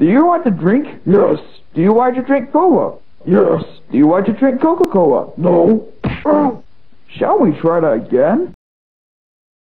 Do you want to drink? Yes. Do you want to drink cola? Yes. Do you want to drink Coca-Cola? No. Shall we try that again?